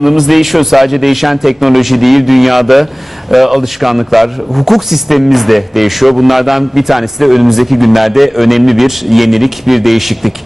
Alışkanlığımız değişiyor. Sadece değişen teknoloji değil, dünyada e, alışkanlıklar, hukuk sistemimiz de değişiyor. Bunlardan bir tanesi de önümüzdeki günlerde önemli bir yenilik, bir değişiklik.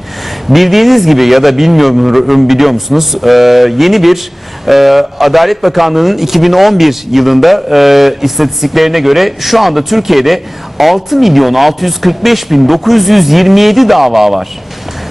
Bildiğiniz gibi ya da bilmiyorum biliyor musunuz? e, yeni bir e, Adalet Bakanlığı'nın 2011 yılında e, istatistiklerine göre şu anda Türkiye'de 6 milyon 645 bin 927 dava var.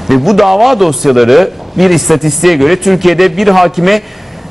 Ve bu dava dosyaları bir istatistiğe göre Türkiye'de bir hakime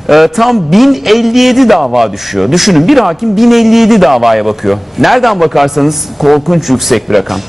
e, tam 1057 dava düşüyor. Düşünün bir hakim 1057 davaya bakıyor. Nereden bakarsanız korkunç yüksek bir rakam.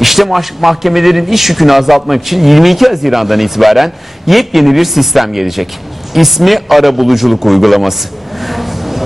İşte mah- mahkemelerin iş yükünü azaltmak için 22 Haziran'dan itibaren yepyeni bir sistem gelecek. İsmi arabuluculuk uygulaması.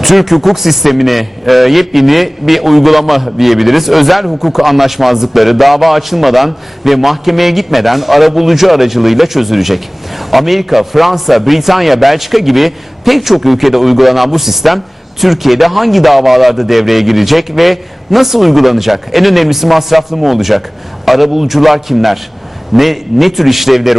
Türk hukuk sistemine e, yepyeni bir uygulama diyebiliriz. Özel hukuk anlaşmazlıkları dava açılmadan ve mahkemeye gitmeden arabulucu aracılığıyla çözülecek. Amerika, Fransa, Britanya, Belçika gibi pek çok ülkede uygulanan bu sistem Türkiye'de hangi davalarda devreye girecek ve nasıl uygulanacak? En önemlisi masraflı mı olacak? Arabulucular kimler? Ne, ne tür işlevleri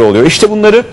oluyor? İşte bunları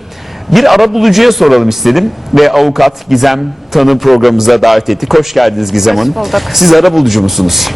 bir arabulucuya soralım istedim ve avukat Gizem Tanı programımıza davet ettik. Hoş geldiniz Gizem Hoş Hanım. bulduk. Siz arabulucu musunuz?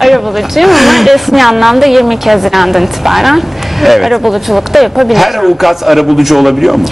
Arabulucuyum ama resmi anlamda 22 Haziran'dan itibaren Evet. arabuluculuk da yapabilirim. Her avukat arabulucu olabiliyor mu?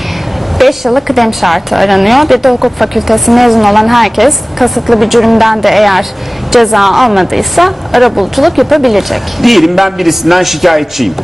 5 yıllık kıdem şartı aranıyor. Bir de hukuk fakültesi mezun olan herkes kasıtlı bir cürümden de eğer ceza almadıysa arabuluculuk yapabilecek. Diyelim ben birisinden şikayetçiyim.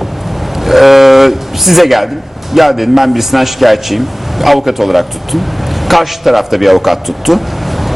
Ee, size geldim. Ya dedim ben birisinden şikayetçiyim. Avukat olarak tuttum. Karşı tarafta bir avukat tuttu.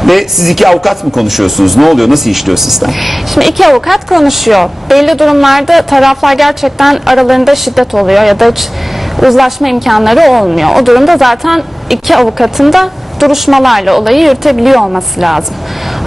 Ve siz iki avukat mı konuşuyorsunuz? Ne oluyor? Nasıl işliyor sistem? Şimdi iki avukat konuşuyor. Belli durumlarda taraflar gerçekten aralarında şiddet oluyor ya da hiç uzlaşma imkanları olmuyor. O durumda zaten iki avukatın da duruşmalarla olayı yürütebiliyor olması lazım.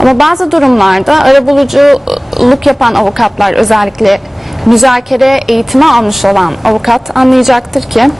Ama bazı durumlarda arabuluculuk yapan avukatlar özellikle müzakere eğitimi almış olan avukat anlayacaktır ki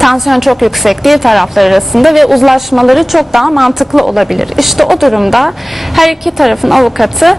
tansiyon çok yüksek değil taraflar arasında ve uzlaşmaları çok daha mantıklı olabilir. İşte o durumda her iki tarafın avukatı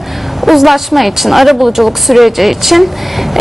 uzlaşma için, arabuluculuk süreci için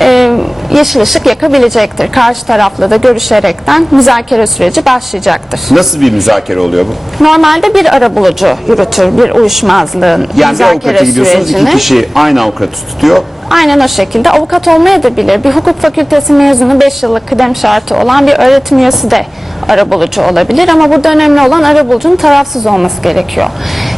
e, yeşil ışık yakabilecektir. Karşı tarafla da görüşerekten müzakere süreci başlayacaktır. Nasıl bir müzakere oluyor bu? Normalde bir arabulucu yürütür bir uyuşmazlığın Yani bir müzakere avukata gidiyorsunuz sürecini. iki kişi aynı avukatı tutuyor. Aynen o şekilde. Avukat olmaya da bilir. Bir hukuk fakültesi mezunu 5 yıllık kıdem şartı olan bir öğretim üyesi de arabulucu olabilir. Ama burada önemli olan arabulucunun tarafsız olması gerekiyor.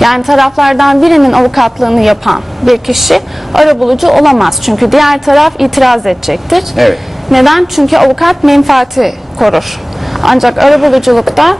Yani taraflardan birinin avukatlığını yapan bir kişi arabulucu olamaz. Çünkü diğer taraf itiraz edecektir. Evet. Neden? Çünkü avukat menfaati korur. Ancak arabuluculukta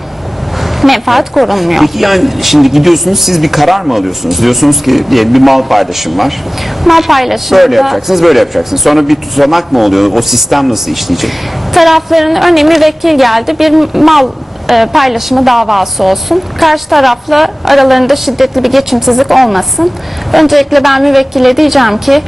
menfaat korunmuyor. Peki yani şimdi gidiyorsunuz siz bir karar mı alıyorsunuz? Diyorsunuz ki diyelim bir mal paylaşım var. Mal paylaşımında Böyle yapacaksınız, böyle yapacaksınız. Sonra bir tutanak mı oluyor? O sistem nasıl işleyecek? tarafların önemli vekil geldi. Bir mal e, paylaşımı davası olsun. Karşı tarafla aralarında şiddetli bir geçimsizlik olmasın. Öncelikle ben müvekkile diyeceğim ki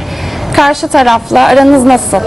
karşı tarafla aranız nasıl?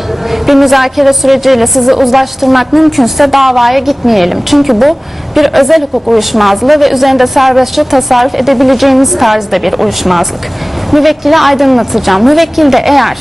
Bir müzakere süreciyle sizi uzlaştırmak mümkünse davaya gitmeyelim. Çünkü bu bir özel hukuk uyuşmazlığı ve üzerinde serbestçe tasarruf edebileceğiniz tarzda bir uyuşmazlık. Müvekkile aydınlatacağım. Müvekkil de eğer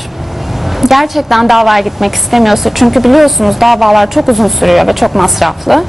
gerçekten davaya gitmek istemiyorsa çünkü biliyorsunuz davalar çok uzun sürüyor ve çok masraflı.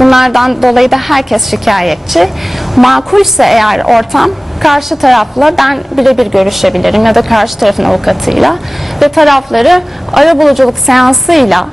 Bunlardan dolayı da herkes şikayetçi. Makulse eğer ortam karşı tarafla ben birebir görüşebilirim ya da karşı tarafın avukatıyla ve tarafları arabuluculuk seansıyla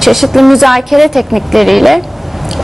çeşitli müzakere teknikleriyle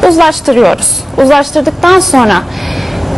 uzlaştırıyoruz. Uzlaştırdıktan sonra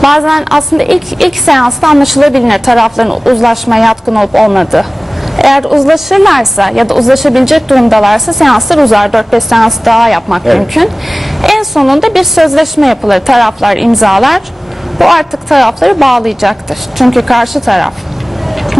bazen aslında ilk ilk seansta anlaşılabilir tarafların uzlaşmaya yatkın olup olmadığı. Eğer uzlaşırlarsa ya da uzlaşabilecek durumdalarsa seanslar uzar. 4-5 seans daha yapmak Evet. mümkün. En sonunda bir sözleşme yapılır. Taraflar imzalar. Bu artık tarafları bağlayacaktır. Çünkü karşı taraf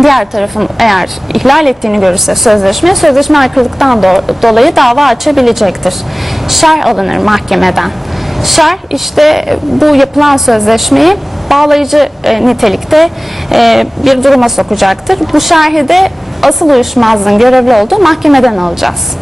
diğer tarafın eğer ihlal ettiğini görürse sözleşme, sözleşme aykırılıktan do- dolayı dava açabilecektir. Şer alınır mahkemeden. Şer işte bu yapılan sözleşmeyi bağlayıcı e, nitelikte e, bir duruma sokacaktır. Bu şerhi de asıl uyuşmazlığın görevli olduğu mahkemeden alacağız.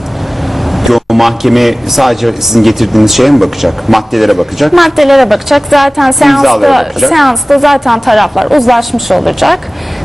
Ki o mahkeme sadece sizin getirdiğiniz şeye mi bakacak? Maddelere bakacak. Maddelere bakacak. Zaten seansta, bakacak. seansta zaten taraflar uzlaşmış olacak.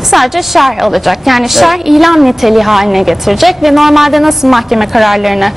Sadece şerh alacak. Yani şerh ilan niteliği haline getirecek ve normalde nasıl mahkeme kararlarını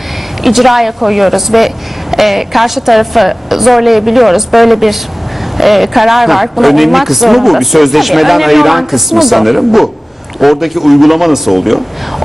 icraya koyuyoruz ve e, karşı tarafı zorlayabiliyoruz. Böyle bir e, karar var. Buna Önemli kısmı bu. Bir sözleşmeden Tabii, ayıran kısmı bu. sanırım bu. Oradaki uygulama nasıl oluyor?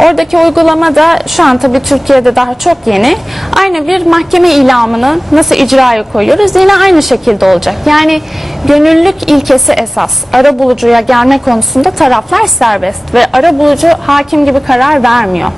Oradaki uygulama da şu an tabii Türkiye'de daha çok yeni. Aynı bir mahkeme ilamını nasıl icraya koyuyoruz yine aynı şekilde olacak. Yani gönüllülük ilkesi esas. Ara bulucuya gelme konusunda taraflar serbest ve ara bulucu hakim gibi karar vermiyor.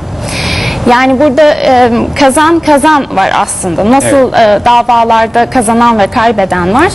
Yani burada e, kazan kazan var aslında. Nasıl e, davalarda kazanan ve kaybeden var.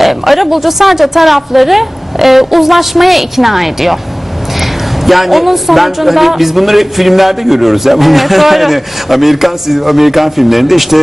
E, ara bulucu sadece tarafları e, uzlaşmaya ikna ediyor. Yani Onun sonucunda- ben hani biz bunları hep filmlerde görüyoruz ya. Bunlar Evet, hani Amerikan Amerikan filmlerinde işte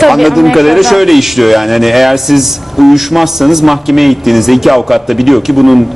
Tabii, anladığım Amerika'da. kadarıyla şöyle işliyor yani hani eğer siz uyuşmazsanız mahkemeye gittiğinizde iki avukat da biliyor ki bunun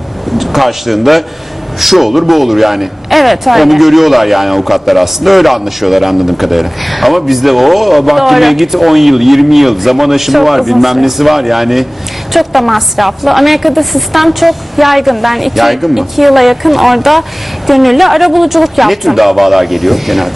karşılığında şu olur bu olur yani. Evet öyle. Onu görüyorlar yani avukatlar aslında öyle anlaşıyorlar anladığım kadarıyla. Ama bizde o mahkemeye Doğru. git 10 yıl 20 yıl zaman aşımı Çok var uzun bilmem süre. nesi var yani Çok da masraflı. Amerika'da sistem çok yaygın. Ben iki, Yaygın mı? iki yıla yakın orada gönüllü arabuluculuk ne yaptım. tür davalar geliyor genelde?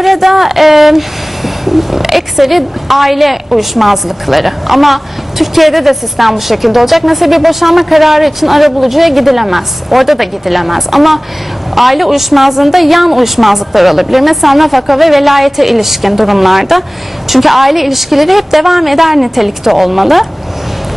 Orada e, ekseri aile uyuşmazlıkları. Ama Türkiye'de de sistem bu şekilde olacak. Mesela bir boşanma kararı için arabulucuya gidilemez. Orada da gidilemez. Ama aile uyuşmazlığında yan uyuşmazlıklar olabilir. Mesela nafaka ve velayete ilişkin durumlarda. Çünkü aile ilişkileri hep devam eder nitelikte olmalı.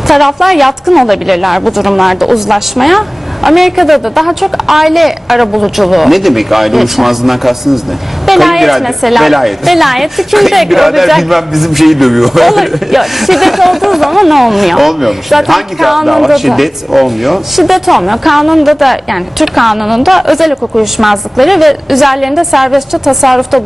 Taraflar yatkın olabilirler bu durumlarda uzlaşmaya. Amerika'da da daha çok aile arabuluculuğu. Ne demek aile uyuşmazlığından kastınız ne? Velayet Kayınbirader- mesela. Velayet. Velayet kimde olacak? bilmem bizim şeyi dövüyor. Olur. Yok, şiddet olduğu zaman olmuyor. Olmuyormuş. Zaten Hangi kanunda da- Şiddet olmuyor. Şiddet olmuyor. Kanunda da yani Türk kanununda özel hukuk uyuşmazlıkları ve üzerlerinde serbestçe tasarrufta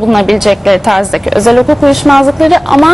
bulunabilecekleri tarzdaki özel hukuk uyuşmazlıkları ama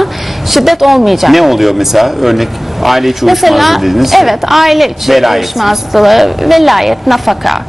şiddet olmayacak. Ne oluyor mesela? Örnek aile içi uyuşmazlığı dediniz. evet aile içi Velayet. uyuşmazlığı, velayet, nafaka,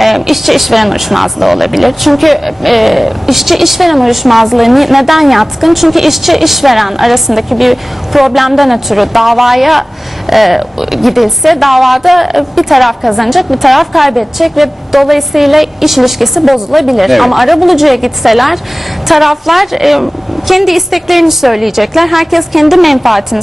e, işçi işveren uyuşmazlığı olabilir. Çünkü e, işçi işveren uyuşmazlığı neden yatkın? Çünkü işçi işveren arasındaki bir problemden ötürü davaya e, gidilse davada e, bir taraf kazanacak, bir taraf kaybedecek ve dolayısıyla iş ilişkisi bozulabilir. Evet. Ama arabulucuya gitseler taraflar e, kendi isteklerini söyleyecekler. Herkes kendi menfaatini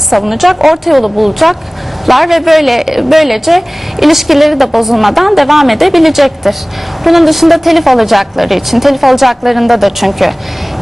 savunacak. Orta yolu bulacaklar ve böyle böylece ilişkileri de bozulmadan devam edebilecektir. Bunun dışında telif alacakları için, telif alacaklarında da çünkü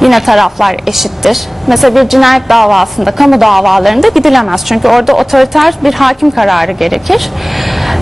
yine taraflar eşittir. Mesela bir cinayet davasında, kamu davalarında gidilemez. Çünkü orada otoriter bir hakim kararı gerekir.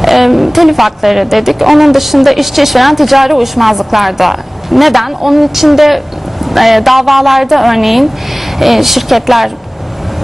E, telif hakları dedik. Onun dışında işçi işveren ticari uyuşmazlıklarda neden? Onun içinde e, davalarda örneğin e, şirketler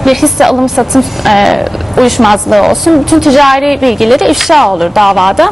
bir hisse alım satım e, uyuşmazlığı olsun. Bütün ticari bilgileri ifşa olur davada.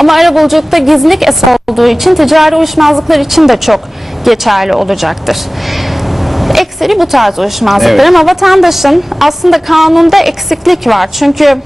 Ama arabuluculukta gizlilik esas olduğu için ticari uyuşmazlıklar için de çok geçerli olacaktır. Ekseri bu tarz uyuşmazlıklar Evet. ama vatandaşın aslında kanunda eksiklik var. Çünkü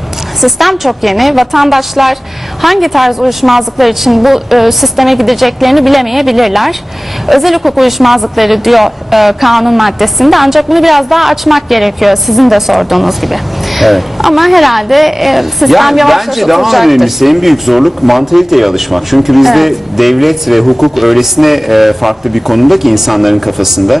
Sistem çok yeni. Vatandaşlar hangi tarz uyuşmazlıklar için bu e, sisteme gideceklerini bilemeyebilirler. Özel hukuk uyuşmazlıkları diyor e, kanun maddesinde ancak bunu biraz daha açmak gerekiyor sizin de sorduğunuz gibi. Evet. Ama herhalde e, sistem Yani yavaş yavaş bence daha oturacaktır. önemlisi en büyük zorluk mantaliteye alışmak. Çünkü bizde Evet. devlet ve hukuk öylesine e, farklı bir konumda ki insanların kafasında.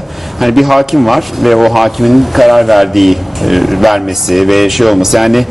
Hani bir hakim var ve o hakimin karar verdiği, e, vermesi ve şey olması. Yani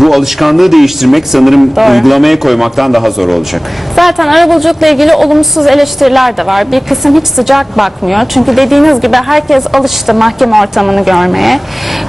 bu alışkanlığı değiştirmek sanırım Doğru. uygulamaya koymaktan daha zor olacak. Zaten arabuluculukla ilgili olumsuz eleştiriler de var. Bir kısım hiç sıcak bakmıyor. Çünkü dediğiniz gibi herkes alıştı mahkeme ortamını görmeye.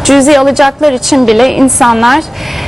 Cüzi alacaklar için bile insanlar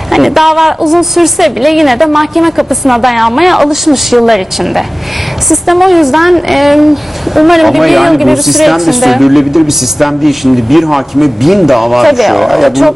hani dava uzun sürse bile yine de mahkeme kapısına dayanmaya alışmış yıllar içinde. Sistem o yüzden e, umarım bir, Ama bir yıl yani gibi bu bir süre sistem de içinde sürdürülebilir bir sistem değil. Şimdi bir hakime bin dava Tabii, düşüyor. o Ya bu, çok-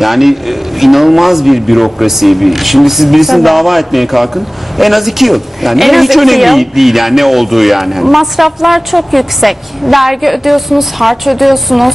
Yani e, inanılmaz bir bürokrasi. Bir, şimdi siz birisini Tabii. dava etmeye kalkın en az iki yıl. Yani En ne az hiç iki önemli yıl. değil, yani ne olduğu yani. Masraflar çok yüksek. Vergi ödüyorsunuz, harç ödüyorsunuz.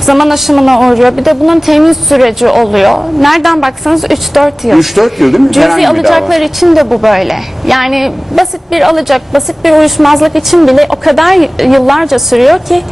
Zaman aşımına uğruyor. Bir de bunun temin süreci oluyor. Nereden baksanız 3-4 yıl. 3-4 yıl değil mi? Cüzi Herhangi bir alacaklar dava. için de bu böyle. Yani basit bir alacak, basit bir uyuşmazlık için bile o kadar yıllarca sürüyor ki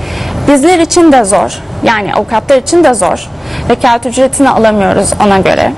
bizler için de zor. Yani avukatlar için de zor. Vekalet ücretini alamıyoruz ona göre.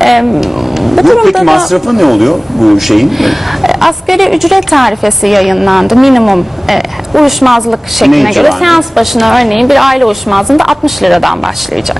Ee, bu Bu durumda peki da masrafı ne oluyor bu şeyin? e, asgari ücret tarifesi yayınlandı. Minimum e, uyuşmazlık şekline Ne göre seans başına örneğin bir aile uyuşmazlığında 60 liradan başlayacak.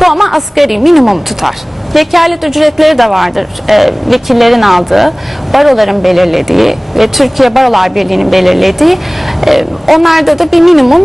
Bu ama asgari minimum tutar. Vekalet ücretleri de vardır. E, vekillerin aldığı, baroların belirlediği ve Türkiye Barolar Birliği'nin belirlediği. E, onlarda da bir minimum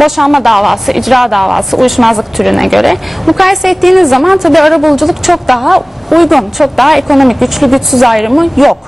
boşanma davası, icra davası, uyuşmazlık türüne göre. Mukayese ettiğiniz zaman tabii arabuluculuk çok daha uygun, çok daha ekonomik, güçlü güçsüz ayrımı yok.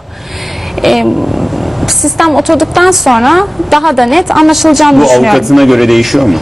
E, sistem oturduktan sonra daha da net anlaşılacağını Bu düşünüyorum. avukatına göre değişiyor mu?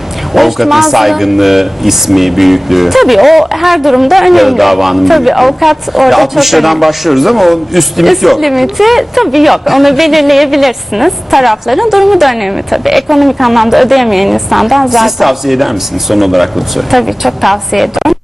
Avukatın Uyuşmazlığı- saygınlığı, ismi, büyüklüğü. Tabii o her durumda önemli. davanın tabii büyüklüğü. avukat orada Ya çok 60 liradan önemli. başlıyoruz ama o üst limit Üst yok. limiti tabii yok. Onu belirleyebilirsiniz. Tarafların durumu da önemli tabii. Ekonomik anlamda ödeyemeyen insandan zaten. Siz tavsiye eder misiniz? Son olarak bunu söyle. Tabii çok tavsiye ediyorum.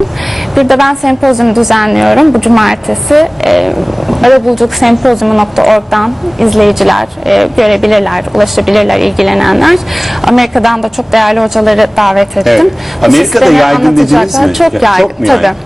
Bir de ben sempozyum düzenliyorum bu cumartesi. E, arabuluculuksempozyumu.org'dan izleyiciler e, görebilirler, ulaşabilirler ilgilenenler. Amerika'dan da çok değerli hocaları davet ettim. Evet. Bu Amerika'da yaygın dediniz mi? Çok Ya, yaygın. çok mu tabii. yaygın?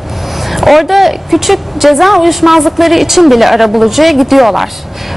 Orada küçük ceza uyuşmazlıkları için bile arabulucuya gidiyorlar.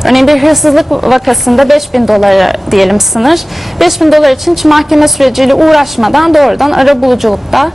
Örneğin bir hırsızlık vakasında 5000 dolara diyelim sınır. 5000 dolar için hiç mahkeme süreciyle uğraşmadan doğrudan arabuluculukta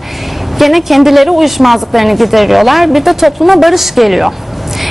gene kendileri uyuşmazlıklarını gideriyorlar. Bir de topluma barış geliyor.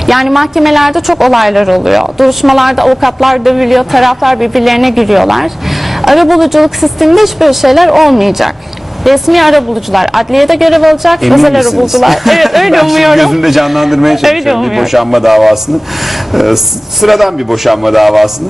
Yani mahkemelerde çok olaylar oluyor. Duruşmalarda avukatlar dövülüyor, taraflar birbirlerine giriyorlar. Arabuluculuk sisteminde hiç böyle şeyler olmayacak. Resmi arabulucular adliyede görev alacak, Emin özel misiniz? arabulucular. Evet öyle ben umuyorum. gözümde canlandırmaya çalışıyorum bir boşanma davasını. Ee, sıradan bir boşanma davasını.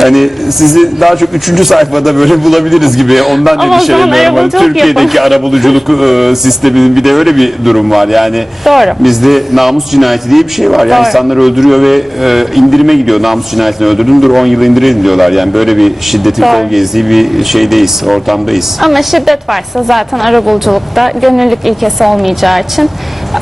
Hani sizi daha çok üçüncü sayfada böyle bulabiliriz gibi. Ondan Ama endişeleniyorum. Hani Türkiye'deki arabuluculuk e, sisteminin bir de öyle bir durum var. Yani Doğru. bizde namus cinayeti diye bir şey var. Yani Doğru. insanlar öldürüyor ve e, indirime gidiyor. Namus cinayetini öldürdün dur 10 yıl indirelim diyorlar. Yani böyle bir şiddetin Doğru. kol gezdiği bir şeydeyiz, ortamdayız. Ama şiddet varsa zaten arabuluculukta gönüllülük ilkesi olmayacağı için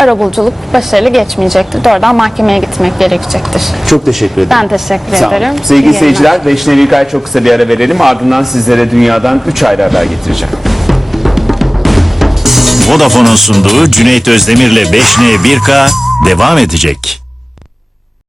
arabuluculuk başarılı geçmeyecektir. Doğrudan mahkemeye gitmek gerekecektir. Çok teşekkür ederim. Ben teşekkür Sağ olun. ederim. İyi Sevgili yayınlar. seyirciler, Beşne Vikay çok kısa bir ara verelim. Ardından sizlere dünyadan 3 ayrı haber getireceğim. Vodafone'un sunduğu Cüneyt Özdemir'le 5N 1K devam edecek.